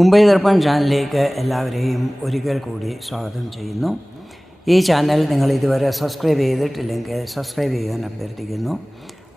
മുംബൈ ദർപ്പൺ ചാനലിലേക്ക് എല്ലാവരെയും ഒരിക്കൽ കൂടി സ്വാഗതം ചെയ്യുന്നു. ഈ ചാനൽ നിങ്ങൾ ഇതുവരെ സബ്സ്ക്രൈബ് ചെയ്തിട്ടില്ലെങ്കിൽ സബ്സ്ക്രൈബ് ചെയ്യാൻ അഭ്യർത്ഥിക്കുന്നു.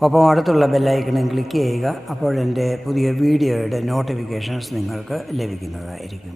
ഒപ്പം അടുത്തുള്ള ബെല്ലൈക്കണും ക്ലിക്ക് ചെയ്യുക അപ്പോൾ എന്റെ പുതിയ വീഡിയോയുടെ നോട്ടിഫിക്കേഷൻസ് നിങ്ങൾക്ക് ലഭിക്കുന്നതായിരിക്കും.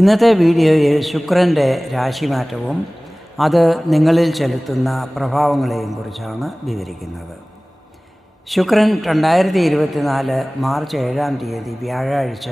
ഇന്നത്തെ വീഡിയോയിൽ ശുക്രന്റെ രാശിമാറ്റവും അത് നിങ്ങളിൽ ചെലുത്തുന്ന പ്രഭാവങ്ങളെയും കുറിച്ചാണ് വിവരിക്കുന്നത്. ശുക്രൻ രണ്ടായിരത്തി ഇരുപത്തിനാല് മാർച്ച് ഏഴാം തീയതി വ്യാഴാഴ്ച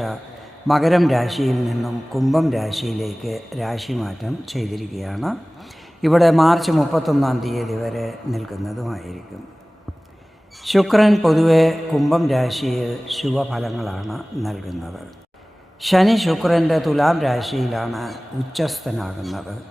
മകരം രാശിയിൽ നിന്നും കുംഭം രാശിയിലേക്ക് രാശിമാറ്റം ചെയ്തിരിക്കുകയാണ്. ഇവിടെ മാർച്ച് മുപ്പത്തൊന്നാം തീയതി വരെ നിൽക്കുന്നതുമായിരിക്കും. ശുക്രൻ പൊതുവെ കുംഭം രാശിയിൽ ശുഭഫലങ്ങളാണ് നൽകുന്നത്. ശനി ശുക്രന്റെ തുലാം രാശിയിലാണ് ഉച്ചസ്ഥനാകുന്നത്.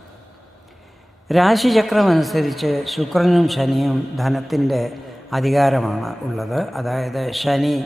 രാശിചക്രമനുസരിച്ച് ശുക്രനും ശനിയും ധനത്തിന്റെ അധികാരമാണ് ഉള്ളത്. അതായത് ശനി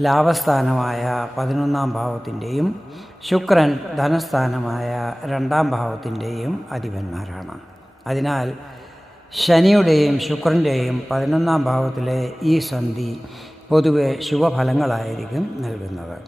ലാഭസ്ഥാനമായ പതിനൊന്നാം ഭാവത്തിന്റെയും ശുക്രൻ ധനസ്ഥാനമായ രണ്ടാം ഭാവത്തിന്റെയും അധിപന്മാരാണ്. അതിനാൽ ശനിയുടെയും ശുക്രന്റെയും പതിനൊന്നാം ഭാവത്തിലെ ഈ സന്ധി പൊതുവെ ശുഭഫലങ്ങളായിരിക്കും നൽകുന്നത്.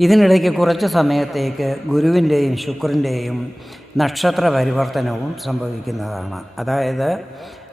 ഇതിനിടയ്ക്ക് കുറച്ച് സമയത്തേക്ക് ഗുരുവിന്റെയും ശുക്രന്റെയും നക്ഷത്ര പരിവർത്തനവും സംഭവിക്കുന്നതാണ്. അതായത്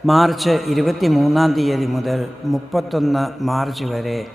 മാർച്ച് ഇരുപത്തി മൂന്നാം തീയതി മുതൽ മുപ്പത്തൊന്ന് മാർച്ച് വരെ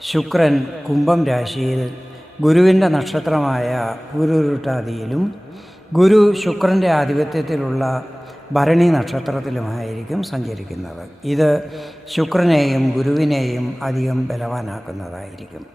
ശുക്രൻ കുംഭം രാശിയിൽ ഗുരുവിന്റെ നക്ഷത്രമായ പൂരുരുട്ടാതിയിലും ഗുരു ശുക്രന്റെ ആധിപത്യത്തിലുള്ള ഭരണി നക്ഷത്രത്തിലുമായിരിക്കും സഞ്ചരിക്കുന്നത്. ഇത് ശുക്രനെയും ഗുരുവിനെയും അധികം ബലവാനാക്കുന്നതായിരിക്കും.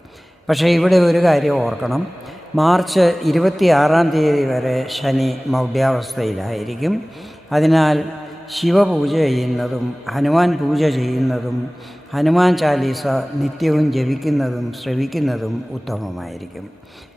പക്ഷേ ഇവിടെ ഒരു കാര്യം ഓർക്കണം. മാർച്ച് ഇരുപത്തിയാറാം തീയതി വരെ ശനി മൗഢ്യാവസ്ഥയിലായിരിക്കും. അതിനാൽ ശിവപൂജ ചെയ്യുന്നതും ഹനുമാൻ പൂജ ചെയ്യുന്നതും ഹനുമാൻ ചാലീസ നിത്യവും ജപിക്കുന്നതും ശ്രവിക്കുന്നതും ഉത്തമമായിരിക്കും.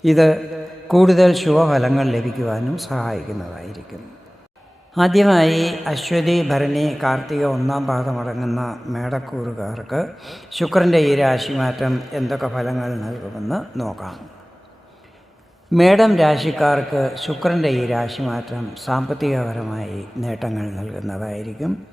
ഇത് കൂടുതൽ ശുഭഫലങ്ങൾ ലഭിക്കുവാനും സഹായിക്കുന്നതായിരിക്കും. ആദ്യമായി അശ്വതി ഭരണി കാർത്തിക ഒന്നാം പാദമടങ്ങുന്ന മേടക്കൂറുകാർക്ക് ശുക്രന്റെ ഈ രാശിമാറ്റം എന്തൊക്കെ ഫലങ്ങൾ നൽകുമെന്ന് നോക്കാം. മേടം രാശിക്കാർക്ക് ശുക്രന്റെ ഈ രാശിമാറ്റം സാമ്പത്തികപരമായി നേട്ടങ്ങൾ നൽകുന്നതായിരിക്കും.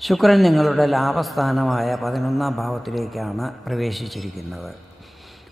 ശുക്രൻ നിങ്ങളുടെ ലാഭസ്ഥാനമായ പതിനൊന്നാം ഭാവത്തിലേക്കാണ് പ്രവേശിച്ചിരിക്കുന്നത്.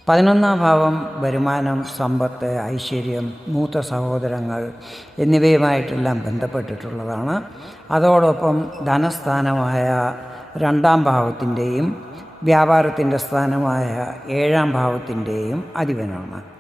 പതിനൊന്നാം ഭാവം വരുമാനം സമ്പത്ത് ഐശ്വര്യം മൂത്ത സഹോദരങ്ങൾ എന്നിവയുമായിട്ടെല്ലാം ബന്ധപ്പെട്ടിട്ടുള്ളതാണ്. അതോടൊപ്പം ധനസ്ഥാനമായ രണ്ടാം ഭാവത്തിന്റെയും വ്യാപാരത്തിന്റെ സ്ഥാനമായ ഏഴാം ഭാവത്തിന്റെയും അധിപനാണ്.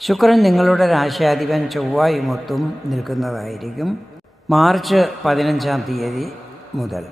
ശുക്രൻ നിങ്ങളുടെ രാശിയാധിപൻ ചൊവ്വായുമൊത്തും നിൽക്കുന്നതായിരിക്കും. മാർച്ച് പതിനഞ്ചാം തീയതി മുതൽ.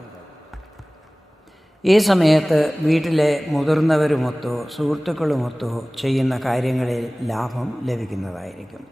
ഈ സമയത്ത് വീട്ടിലെ മുതിർന്നവരുമൊത്തോ സുഹൃത്തുക്കളുമൊത്തോ ചെയ്യുന്ന കാര്യങ്ങളിൽ ലാഭം ലഭിക്കുന്നതായിരിക്കും.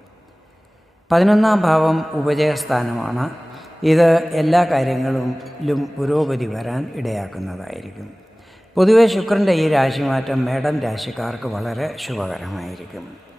പതിനൊന്നാം ഭാവം ഉപജയസ്ഥാനമാണ്. ഇത് എല്ലാ കാര്യങ്ങളിലും പുരോഗതി വരാൻ ഇടയാക്കുന്നതായിരിക്കും. പൊതുവെ ശുക്രന്റെ ഈ രാശിമാറ്റം മേടം രാശിക്കാർക്ക് വളരെ ശുഭകരമായിരിക്കും.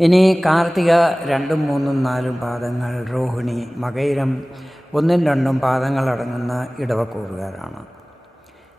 ഇനി കാർത്തിക രണ്ടും മൂന്നും നാലും പാദങ്ങൾ രോഹിണി മകൈരം ഒന്നും രണ്ടും പാദങ്ങളടങ്ങുന്ന ഇടവക്കൂറുകാരാണ്.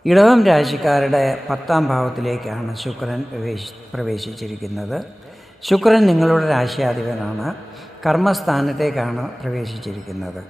ഇടവം രാശിക്കാരുടെ പത്താം ഭാവത്തിലേക്കാണ് ശുക്രൻ പ്രവേശി പ്രവേശിച്ചിരിക്കുന്നത്. ശുക്രൻ നിങ്ങളുടെ രാശിയാധിപനാണ്. കർമ്മസ്ഥാനത്തേക്കാണ് പ്രവേശിച്ചിരിക്കുന്നത്.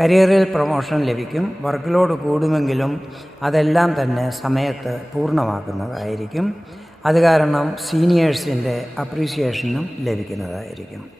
കരിയറിൽ പ്രൊമോഷൻ ലഭിക്കും. വർക്ക് ലോഡ് കൂടുമെങ്കിലും അതെല്ലാം തന്നെ സമയത്ത് പൂർണമാക്കുന്നതായിരിക്കും അത് കാരണം സീനിയേഴ്സിന്റെ അപ്രീസിയേഷനും ലഭിക്കുന്നതായിരിക്കും.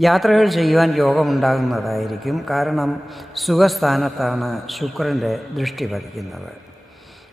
യാത്രകൾ ചെയ്യുവാൻ യോഗമുണ്ടാകുന്നതായിരിക്കും കാരണം സുഖസ്ഥാനത്താണ് ശുക്രന്റെ ദൃഷ്ടി പതിക്കുന്നത്.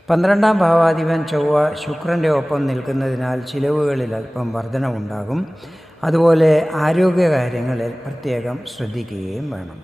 പന്ത്രണ്ടാം ഭാവാധിപൻ ചൊവ്വ ശുക്രന്റെ ഒപ്പം നിൽക്കുന്നതിനാൽ ചിലവുകളിൽ അല്പം വർധനവുണ്ടാകും. അതുപോലെ ആരോഗ്യകാര്യങ്ങളിൽ പ്രത്യേകം ശ്രദ്ധിക്കുകയും വേണം.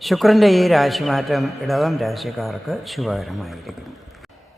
ശുക്രന്റെ ഈ രാശിമാറ്റം ഇടവം രാശിക്കാർക്ക് ശുഭകരമായിരിക്കും.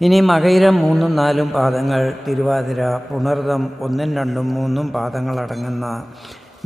ഇനി മകയിരം മൂന്നും നാലും പാദങ്ങൾ തിരുവാതിര പുണർദം ഒന്നും രണ്ടും മൂന്നും പാദങ്ങളടങ്ങുന്ന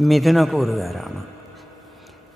മിഥുനക്കൂറുകാരാണ്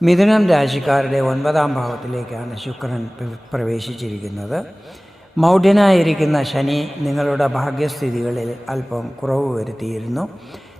മിഥുനം രാശിക്കാരുടെ ഒൻപതാം ഭാവത്തിലേക്കാണ് ശുക്രൻ പ്രവേശിച്ചിരിക്കുന്നത്. മൗഢ്യനായിരിക്കുന്ന ശനി നിങ്ങളുടെ ഭാഗ്യസ്ഥിതികളിൽ അല്പം കുറവ് വരുത്തിയിരുന്നു.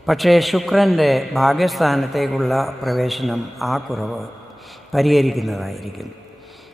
പക്ഷേ ശുക്രന്റെ ഭാഗ്യസ്ഥാനത്തേക്കുള്ള പ്രവേശനം ആ കുറവ് പരിഹരിക്കുന്നതായിരിക്കും.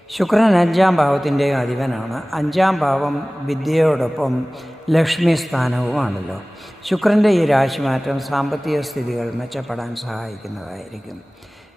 ശുക്രൻ അഞ്ചാം ഭാവത്തിന്റെ അധിപനാണ്. അഞ്ചാം ഭാവം വിദ്യയോടൊപ്പം ലക്ഷ്മി സ്ഥാനവുമാണല്ലോ. ശുക്രന്റെ ഈ രാശിമാറ്റം സാമ്പത്തിക സ്ഥിതികൾ മെച്ചപ്പെടാൻ സഹായിക്കുന്നതായിരിക്കും.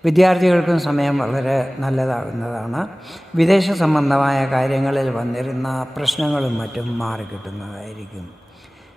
വിദ്യാർത്ഥികൾക്കും സമയം വളരെ നല്ലതാകുന്നതാണ്. വിദേശ സംബന്ധമായ കാര്യങ്ങളിൽ വന്നിരുന്ന പ്രശ്നങ്ങളും മറ്റും മാറിക്കിട്ടുന്നതായിരിക്കും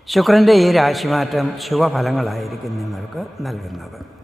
ശുക്രന്റെ ഈ രാശിമാറ്റം ശുഭഫലങ്ങളായിരിക്കും നിങ്ങൾക്ക് നൽകുന്നത്.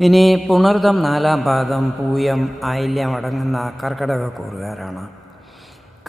ഇനി പുണർദം നാലാം പാദം പൂയം ആയില്യം അടങ്ങുന്ന കർക്കിടക കൂറുകാരാണ്.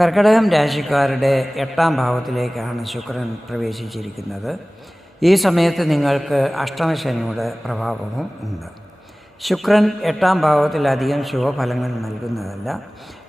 കർക്കിടകം രാശിക്കാരുടെ എട്ടാം ഭാവത്തിലേക്കാണ് ശുക്രൻ പ്രവേശിച്ചിരിക്കുന്നത്. ഈ സമയത്ത് നിങ്ങൾക്ക് അഷ്ടമശനിയുടെ പ്രഭാവവും ഉണ്ട്. ശുക്രൻ എട്ടാം ഭാവത്തിലധികം ശുഭഫലങ്ങൾ നൽകുന്നതല്ല.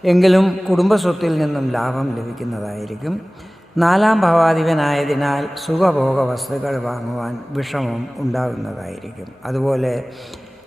എങ്കിലും കുടുംബസ്വത്തിൽ നിന്നും ലാഭം ലഭിക്കുന്നതായിരിക്കും. നാലാം ഭാവാധിപനായതിനാൽ സുഖഭോഗ വസ്തുക്കൾ വാങ്ങുവാൻ വിഷമം ഉണ്ടാകുന്നതായിരിക്കും. അതുപോലെ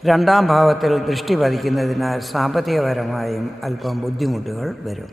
രണ്ടാം ഭാവത്തിൽ ദൃഷ്ടി പതിക്കുന്നതിനാൽ സാമ്പത്തികപരമായും അല്പം ബുദ്ധിമുട്ടുകൾ വരും.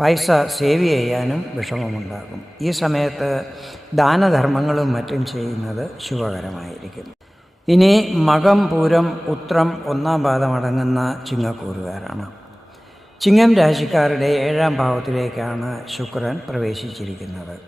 പൈസ സേവ് ചെയ്യാനും വിഷമമുണ്ടാകും. ഈ സമയത്ത് ദാനധർമ്മങ്ങളും മറ്റും ചെയ്യുന്നത് ശുഭകരമായിരിക്കും. ഇനി മകം പൂരം ഉത്രം ഒന്നാം പാദമടങ്ങുന്ന ചിങ്ങക്കൂറുകാരാണ്. ചിങ്ങം രാശിക്കാരുടെ ഏഴാം ഭാവത്തിലേക്കാണ് ശുക്രൻ പ്രവേശിച്ചിരിക്കുന്നത്.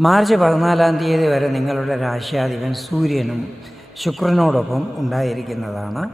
മാർച്ച് പതിനാലാം തീയതി വരെ നിങ്ങളുടെ രാശ്യാധിപൻ സൂര്യനും ശുക്രനോടൊപ്പം ഉണ്ടായിരിക്കുന്നതാണ്.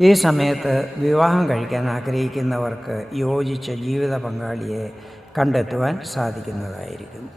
ഈ സമയത്ത് വിവാഹം കഴിക്കാൻ ആഗ്രഹിക്കുന്നവർക്ക് യോജിച്ച ജീവിത പങ്കാളിയെ കണ്ടെത്തുവാൻ സാധിക്കുന്നതായിരിക്കും.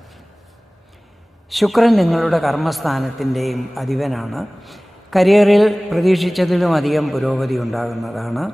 ശുക്രൻ നിങ്ങളുടെ കർമ്മസ്ഥാനത്തിന്റെയും അധിപനാണ്. കരിയറിൽ പ്രതീക്ഷിച്ചതിലും അധികം പുരോഗതി ഉണ്ടാകുന്നതാണ്.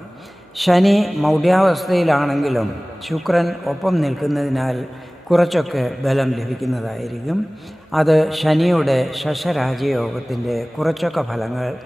ശനി മൗഢ്യാവസ്ഥയിലാണെങ്കിലും ശുക്രൻ ഒപ്പം നിൽക്കുന്നതിനാൽ കുറച്ചൊക്കെ ബലം ലഭിക്കുന്നതായിരിക്കും. അത് ശനിയുടെ ശശരാജയോഗത്തിന്റെ കുറച്ചൊക്കെ ഫലങ്ങൾ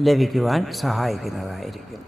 ലഭിക്കുവാൻ സഹായിക്കുന്നതായിരിക്കും.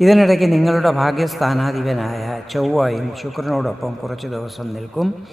ഇതിനിടയ്ക്ക് നിങ്ങളുടെ ഭാഗ്യസ്ഥാനാധിപനായ ചൊവ്വായും ശുക്രനോടൊപ്പം കുറച്ച് ദിവസം നിൽക്കും.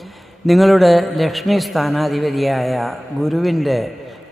നിങ്ങളുടെ ലക്ഷ്മി സ്ഥാനാധിപതിയായ ഗുരുവിന്റെ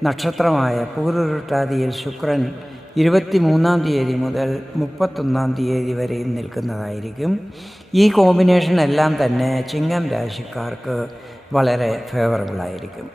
നക്ഷത്രമായ പൂരുരുട്ടാതിയിൽ ശുക്രൻ ഇരുപത്തിമൂന്നാം തീയതി മുതൽ മുപ്പത്തൊന്നാം തീയതി വരെയും നിൽക്കുന്നതായിരിക്കും. ഈ കോമ്പിനേഷൻ എല്ലാം തന്നെ ചിങ്ങം രാശിക്കാർക്ക് വളരെ ഫേവറബിളായിരിക്കും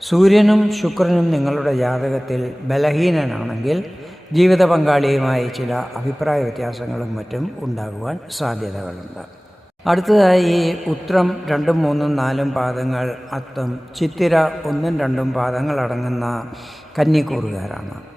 സൂര്യനും ശുക്രനും നിങ്ങളുടെ ജാതകത്തിൽ ബലഹീനനാണെങ്കിൽ ജീവിത പങ്കാളിയുമായി ചില അഭിപ്രായ വ്യത്യാസങ്ങളും മറ്റും ഉണ്ടാകുവാൻ സാധ്യതകളുണ്ട്. അടുത്തതായി ഈ ഉത്രം രണ്ടും മൂന്നും നാലും പാദങ്ങൾ അത്തം ചിത്തിര ഒന്നും രണ്ടും പാദങ്ങൾ അടങ്ങുന്ന കന്നിക്കൂറുകാരാണ്.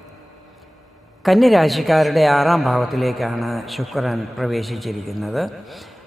കന്നിരാശിക്കാരുടെ ആറാം ഭാവത്തിലേക്കാണ് ശുക്രൻ പ്രവേശിച്ചിരിക്കുന്നത്.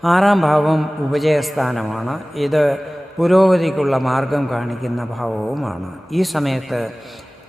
ആറാം ഭാവം ഉപജയസ്ഥാനമാണ്. ഇത് പുരോഗതിക്കുള്ള മാർഗം കാണിക്കുന്ന ഭാവവുമാണ്. ഈ സമയത്ത്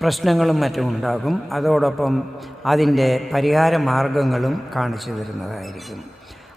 പ്രശ്നങ്ങളും മറ്റും ഉണ്ടാകും. അതോടൊപ്പം അതിന്റെ പരിഹാര മാർഗങ്ങളും കാണിച്ചു തരുന്നതായിരിക്കും.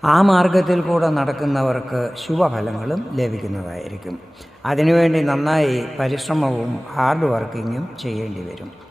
ആ മാർഗത്തിൽ കൂടെ നടക്കുന്നവർക്ക് ശുഭഫലങ്ങളും ലഭിക്കുന്നതായിരിക്കും. അതിനുവേണ്ടി നന്നായി പരിശ്രമവും ഹാർഡ് വർക്കിങ്ങും ചെയ്യേണ്ടി വരും.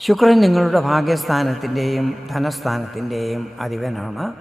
ശുക്രൻ നിങ്ങളുടെ ഭാഗ്യസ്ഥാനത്തിന്റെയും ധനസ്ഥാനത്തിന്റെയും അധിപനാണ്.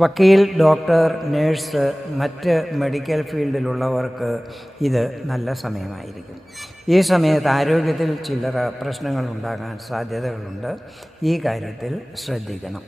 വക്കീൽ ഡോക്ടർ നേഴ്സ് മറ്റ് മെഡിക്കൽ ഫീൽഡിലുള്ളവർക്ക് ഇത് നല്ല സമയമായിരിക്കും. ഈ സമയത്ത് ആരോഗ്യത്തിൽ ചില്ലറ പ്രശ്നങ്ങൾ ഉണ്ടാകാൻ സാധ്യതകളുണ്ട്. ഈ കാര്യത്തിൽ ശ്രദ്ധിക്കണം.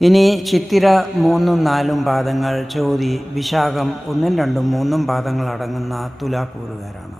ഇനി ചിത്തിര മൂന്നും നാലും പാദങ്ങൾ ചോതി വിശാഖം ഒന്നും രണ്ടും മൂന്നും പാദങ്ങൾ അടങ്ങുന്ന തുലാക്കൂറുകാരാണ്.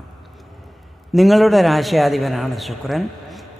നിങ്ങളുടെ രാശിയാധിപനാണ് ശുക്രൻ.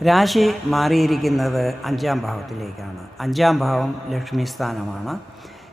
രാശി മാറിയിരിക്കുന്നത് അഞ്ചാം ഭാവത്തിലേക്കാണ്. അഞ്ചാം ഭാവം ലക്ഷ്മി സ്ഥാനമാണ്.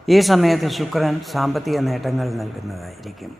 ഈ സമയത്ത് ശുക്രൻ സാമ്പത്തിക നേട്ടങ്ങൾ നൽകുന്നതായിരിക്കും.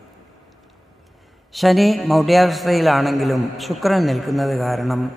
ശനി മൗഢ്യാവസ്ഥയിലാണെങ്കിലും ശുക്രൻ നിൽക്കുന്നത് കാരണം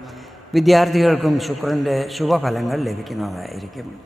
വിദ്യാർത്ഥികൾക്കും ശുക്രന്റെ ശുഭഫലങ്ങൾ ലഭിക്കുന്നതായിരിക്കും.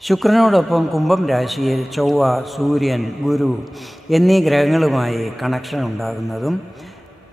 ശുക്രനോടൊപ്പം കുംഭം രാശിയിൽ ചൊവ്വ സൂര്യൻ ഗുരു എന്നീ ഗ്രഹങ്ങളുമായി കണക്ഷൻ ഉണ്ടാകുന്നതും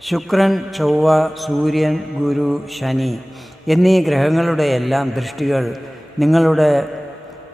ശുക്രൻ ചൊവ്വ സൂര്യൻ ഗുരു ശനി എന്നീ ഗ്രഹങ്ങളുടെ എല്ലാം ദൃഷ്ടികൾ നിങ്ങളുടെ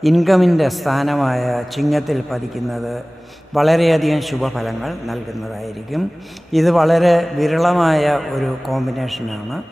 ഇൻകമിന്റെ സ്ഥാനമായ ചിങ്ങത്തിൽ പതിക്കുന്നത് വളരെയധികം ശുഭഫലങ്ങൾ നൽകുന്നതായിരിക്കും. ഇത് വളരെ വിരളമായ ഒരു കോമ്പിനേഷനാണ്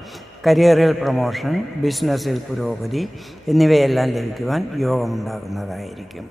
കരിയറിൽ പ്രൊമോഷൻ ബിസിനസ്സിൽ പുരോഗതി എന്നിവയെല്ലാം ലഭിക്കുവാൻ യോഗമുണ്ടാകുന്നതായിരിക്കും.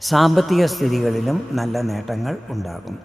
സാമ്പത്തിക സ്ഥിതികളിലും നല്ല നേട്ടങ്ങൾ ഉണ്ടാകും.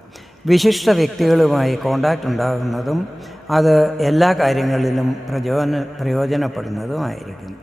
വിശിഷ്ട വ്യക്തികളുമായി കോണ്ടാക്റ്റ് ഉണ്ടാകുന്നതും അത് എല്ലാ കാര്യങ്ങളിലും പ്രചോദന പ്രയോജനപ്പെടുന്നതുമായിരിക്കും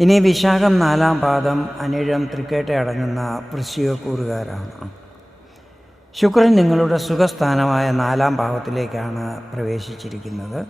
ഇനി വിശാഖം നാലാം പാദം അനിഴം തൃക്കേട്ട അടങ്ങുന്ന വൃശ്ചികക്കൂറുകാരാണ് ശുക്രൻ നിങ്ങളുടെ സുഖസ്ഥാനമായ നാലാം ഭാവത്തിലേക്കാണ് പ്രവേശിച്ചിരിക്കുന്നത്.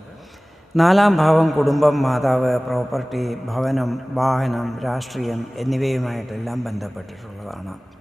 നാലാം ഭാവം കുടുംബം മാതാവ് പ്രോപ്പർട്ടി ഭവനം വാഹനം രാഷ്ട്രീയം എന്നിവയുമായിട്ടെല്ലാം ബന്ധപ്പെട്ടിട്ടുള്ളതാണ്.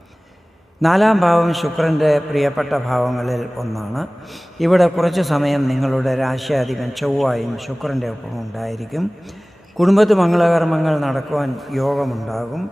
നാലാം ഭാവം ശുക്രന്റെ പ്രിയപ്പെട്ട ഭാവങ്ങളിൽ ഒന്നാണ്. ഇവിടെ കുറച്ച് സമയം നിങ്ങളുടെ രാശ്യാധിപൻ ചൊവ്വായും ശുക്രന്റെ ഒപ്പം ഉണ്ടായിരിക്കും. കുടുംബത്ത് മംഗളകർമ്മങ്ങൾ നടക്കുവാൻ യോഗമുണ്ടാകും.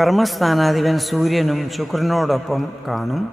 കർമ്മസ്ഥാനാധിപൻ സൂര്യനും ശുക്രനോടൊപ്പം കാണും.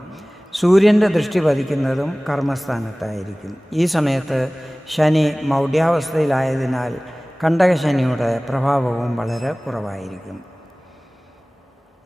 സൂര്യന്റെ ദൃഷ്ടി പതിക്കുന്നതും കർമ്മസ്ഥാനത്തായിരിക്കും. ഈ സമയത്ത് ശനി മൗഢ്യാവസ്ഥയിലായതിനാൽ കണ്ടകശനിയുടെ പ്രഭാവവും വളരെ കുറവായിരിക്കും.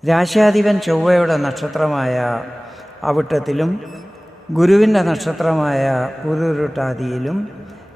രാശാധിപൻ ചൊവ്വയുടെ നക്ഷത്രമായ അവിട്ടത്തിലും ഗുരുവിന്റെ നക്ഷത്രമായ പുരുരുട്ടാതിയിലും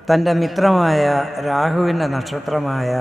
തന്റെ മിത്രമായ രാഹുവിന്റെ നക്ഷത്രമായ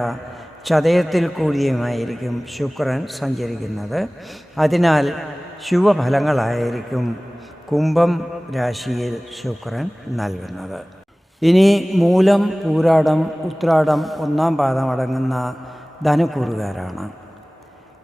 ചതയത്തിൽ കൂടിയുമായിരിക്കും ശുക്രൻ സഞ്ചരിക്കുന്നത്. അതിനാൽ ശുഭഫലങ്ങളായിരിക്കും കുംഭം രാശിയിൽ ശുക്രൻ നൽകുന്നത്. ഇനി മൂലം പൂരാടം ഉത്രാടം ഒന്നാം പാദം അടങ്ങുന്ന ധനുക്കൂറുകാരാണ്.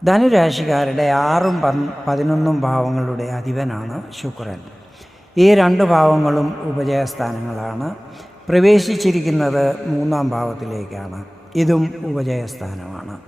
ധനുരാശിക്കാരുടെ ആറും പതിനൊന്നും ഭാവങ്ങളുടെ അധിപനാണ് ശുക്രൻ. ഈ രണ്ട് ഭാവങ്ങളും ഉപജയസ്ഥാനങ്ങളാണ്. പ്രവേശിച്ചിരിക്കുന്നത് മൂന്നാം ഭാവത്തിലേക്കാണ്. ഇതും ഉപജയസ്ഥാനമാണ്.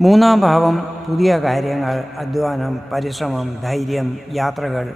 മൂന്നാം ഭാവം പുതിയ കാര്യങ്ങൾ അധ്വാനം പരിശ്രമം ധൈര്യം യാത്രകൾ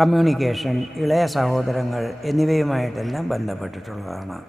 കമ്മ്യൂണിക്കേഷൻ ഇളയ സഹോദരങ്ങൾ എന്നിവയുമായിട്ടെല്ലാം ബന്ധപ്പെട്ടിട്ടുള്ളതാണ്.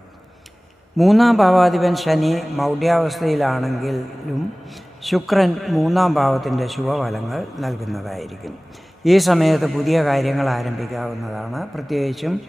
മൂന്നാം ഭാവാധിപൻ ശനി മൗഢ്യാവസ്ഥയിലാണെങ്കിലും ശുക്രൻ മൂന്നാം ഭാവത്തിന്റെ ശുഭഫലങ്ങൾ നൽകുന്നതായിരിക്കും. ഈ സമയത്ത് പുതിയ കാര്യങ്ങൾ ആരംഭിക്കാവുന്നതാണ്. പ്രത്യേകിച്ചും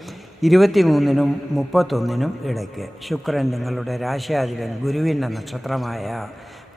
ഇരുപത്തിമൂന്നിനും മുപ്പത്തൊന്നിനും ഇടയ്ക്ക് ശുക്രൻ നിങ്ങളുടെ രാശിയാധിപൻ ഗുരുവിന്റെ നക്ഷത്രമായ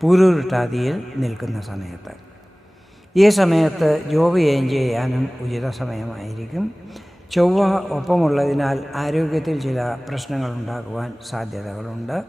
പൂരുരുട്ടാതിയിൽ നിൽക്കുന്ന സമയത്ത്. ഈ സമയത്ത് ജോബ് ചേഞ്ച് ചെയ്യാനും ഉചിത സമയമായിരിക്കും. ചൊവ്വ ഒപ്പമുള്ളതിനാൽ ആരോഗ്യത്തിൽ ചില പ്രശ്നങ്ങൾ ഉണ്ടാകുവാൻ സാധ്യതകളുണ്ട്.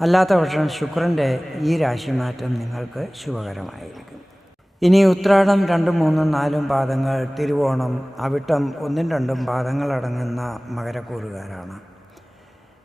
അല്ലാത്ത പക്ഷം ശുക്രന്റെ ഈ രാശിമാറ്റം നിങ്ങൾക്ക് ശുഭകരമായിരിക്കും. ഇനി ഉത്രാടം രണ്ടും മൂന്നും നാലും പാദങ്ങൾ തിരുവോണം അവിട്ടം ഒന്നും രണ്ടും പാദങ്ങളടങ്ങുന്ന മകരക്കൂറുകാരാണ്.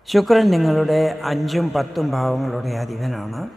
ശുക്രൻ നിങ്ങളുടെ അഞ്ചും പത്തും ഭാവങ്ങളുടെ അധിപനാണ്.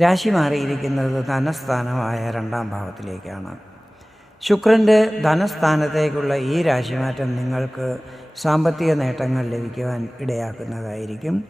രാശി മാറിയിരിക്കുന്നത് ധനസ്ഥാനമായ രണ്ടാം ഭാവത്തിലേക്കാണ്. ശുക്രന്റെ ധനസ്ഥാനത്തേക്കുള്ള ഈ രാശിമാറ്റം നിങ്ങൾക്ക് സാമ്പത്തിക നേട്ടങ്ങൾ ലഭിക്കുവാൻ ഇടയാക്കുന്നതായിരിക്കും.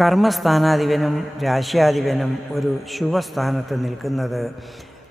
കർമ്മസ്ഥാനാധിപനും രാശ്യാധിപനും ഒരു ശുഭസ്ഥാനത്ത് നിൽക്കുന്നത്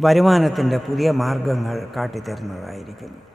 വരുമാനത്തിന്റെ പുതിയ മാർഗങ്ങൾ കാട്ടിത്തരുന്നതായിരിക്കും.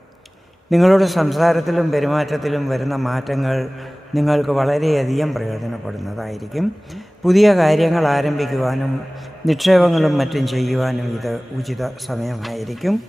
നിങ്ങളുടെ സംസാരത്തിലും പെരുമാറ്റത്തിലും വരുന്ന മാറ്റങ്ങൾ നിങ്ങൾക്ക് വളരെയധികം പ്രയോജനപ്പെടുന്നതായിരിക്കും. പുതിയ കാര്യങ്ങൾ ആരംഭിക്കുവാനും നിക്ഷേപങ്ങളും മറ്റും ചെയ്യുവാനും ഇത് ഉചിത സമയമായിരിക്കും.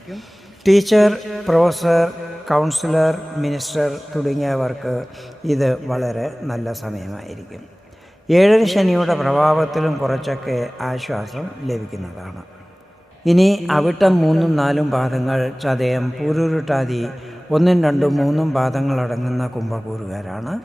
ടീച്ചർ പ്രൊഫസർ കൗൺസിലർ മിനിസ്റ്റർ തുടങ്ങിയവർക്ക് ഇത് വളരെ നല്ല സമയമായിരിക്കും. ഏഴര ശനിയുടെ പ്രഭാവത്തിലും കുറച്ചൊക്കെ ആശ്വാസം ലഭിക്കുന്നതാണ്. ഇനി അവിട്ടം മൂന്നും നാലും പാദങ്ങൾ ചതയം പൂരുരുട്ടാതി ഒന്നും രണ്ടും മൂന്നും പാദങ്ങളടങ്ങുന്ന കുംഭകൂറുകാരാണ്.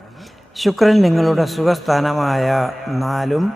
ശുക്രൻ നിങ്ങളുടെ സുഖസ്ഥാനമായ നാലും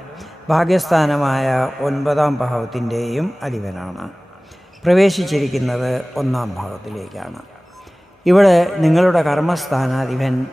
ഭാഗ്യസ്ഥാനമായ ഒൻപതാം ഭാവത്തിന്റെയും അധിപനാണ്. പ്രവേശിച്ചിരിക്കുന്നത് ഒന്നാം ഭാവത്തിലേക്കാണ്. ഇവിടെ നിങ്ങളുടെ കർമ്മസ്ഥാനാധിപൻ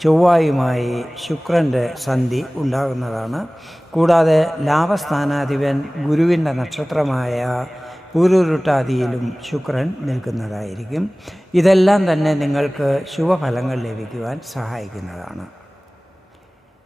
ചൊവ്വായുമായി ശുക്രന്റെ സന്ധി ഉണ്ടാകുന്നതാണ്. കൂടാതെ ലാഭസ്ഥാനാധിപൻ ഗുരുവിന്റെ നക്ഷത്രമായ പൂരുരുട്ടാതിയിലും ശുക്രൻ നിൽക്കുന്നതായിരിക്കും. ഇതെല്ലാം തന്നെ നിങ്ങൾക്ക് ശുഭഫലങ്ങൾ ലഭിക്കുവാൻ സഹായിക്കുന്നതാണ്.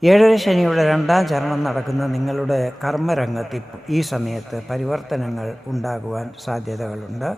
ഏഴര ശനിയുടെ രണ്ടാം ചരണം നടക്കുന്ന നിങ്ങളുടെ കർമ്മരംഗത്തിൽ ഈ സമയത്ത് പരിവർത്തനങ്ങൾ ഉണ്ടാകുവാൻ സാധ്യതകളുണ്ട്.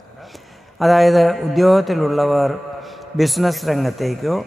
അതായത് ഉദ്യോഗത്തിലുള്ളവർ ബിസിനസ് രംഗത്തേക്കോ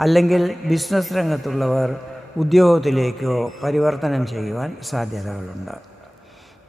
അല്ലെങ്കിൽ ബിസിനസ് രംഗത്തുള്ളവർ ഉദ്യോഗത്തിലേക്കോ പരിവർത്തനം ചെയ്യുവാൻ സാധ്യതകളുണ്ട്.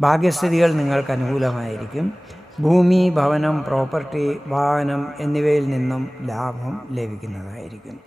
ഭാഗ്യസ്ഥിതികൾ നിങ്ങൾക്ക് അനുകൂലമായിരിക്കും. ഭൂമി ഭവനം പ്രോപ്പർട്ടി വാഹനം എന്നിവയിൽ നിന്നും ലാഭം ലഭിക്കുന്നതായിരിക്കും.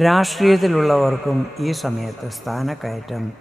രാഷ്ട്രീയത്തിലുള്ളവർക്കും ഈ സമയത്ത് സ്ഥാനക്കയറ്റം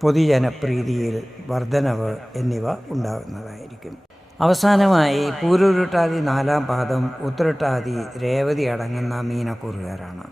പൊതുജനപ്രീതിയിൽ വർധനവ് എന്നിവ ഉണ്ടാകുന്നതായിരിക്കും. അവസാനമായി പൂരുരുട്ടാതി നാലാം പാദം ഉത്തരട്ടാതി രേവതി അടങ്ങുന്ന മീനക്കൂറുകാരാണ്.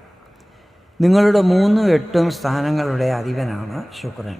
നിങ്ങളുടെ മൂന്നും എട്ടും സ്ഥാനങ്ങളുടെ അധിപനാണ് ശുക്രൻ.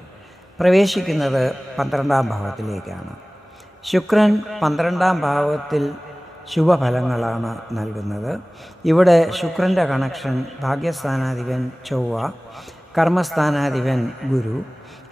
പ്രവേശിക്കുന്നത് പന്ത്രണ്ടാം ഭാവത്തിലേക്കാണ്. ശുക്രൻ പന്ത്രണ്ടാം ഭാവത്തിൽ ശുഭഫലങ്ങളാണ് നൽകുന്നത്. ഇവിടെ ശുക്രന്റെ കണക്ഷൻ ഭാഗ്യസ്ഥാനാധിപൻ ചൊവ്വ കർമ്മസ്ഥാനാധിപൻ ഗുരു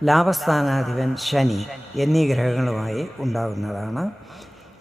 ലാഭസ്ഥാനാധിപൻ ശനി എന്നീ ഗ്രഹങ്ങളുമായി ഉണ്ടാകുന്നതാണ്.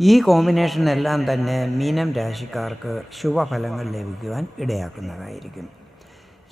ഈ കോമ്പിനേഷൻ എല്ലാം തന്നെ മീനം രാശിക്കാർക്ക് ശുഭഫലങ്ങൾ ലഭിക്കുവാൻ ഇടയാക്കുന്നതായിരിക്കും.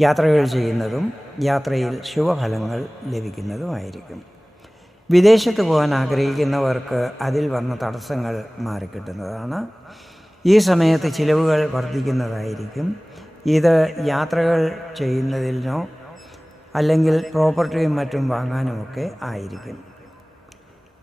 യാത്രകൾ ചെയ്യുന്നതും യാത്രയിൽ ശുഭഫലങ്ങൾ ലഭിക്കുന്നതുമായിരിക്കും. വിദേശത്ത് പോകാൻ ആഗ്രഹിക്കുന്നവർക്ക് അതിൽ വന്ന തടസ്സങ്ങൾ മാറിക്കിട്ടുന്നതാണ്. ഈ സമയത്ത് ചിലവുകൾ വർദ്ധിക്കുന്നതായിരിക്കും. ഇത് യാത്രകൾ ചെയ്യുന്നതിനോ അല്ലെങ്കിൽ പ്രോപ്പർട്ടിയും മറ്റും വാങ്ങാനുമൊക്കെ ആയിരിക്കും.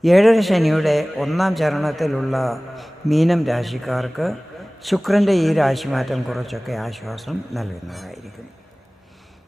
ഏഴര ശനിയുടെ ഒന്നാം ചരണത്തിലുള്ള മീനം രാശിക്കാർക്ക് ശുക്രന്റെ ഈ രാശിമാറ്റം കുറച്ചൊക്കെ ആശ്വാസം നൽകുന്നതായിരിക്കും.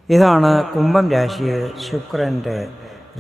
ഇതാണ് കുംഭം രാശിയിൽ ശുക്രന്റെ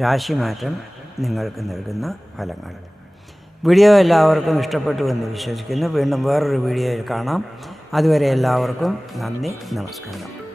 രാശിമാറ്റം നിങ്ങൾക്ക് നൽകുന്ന ഫലങ്ങൾ. വീഡിയോ എല്ലാവർക്കും ഇഷ്ടപ്പെട്ടു എന്ന് വിശ്വസിക്കുന്നു. വീണ്ടും വേറൊരു വീഡിയോയിൽ കാണാം. അതുവരെ എല്ലാവർക്കും നന്ദി നമസ്കാരം.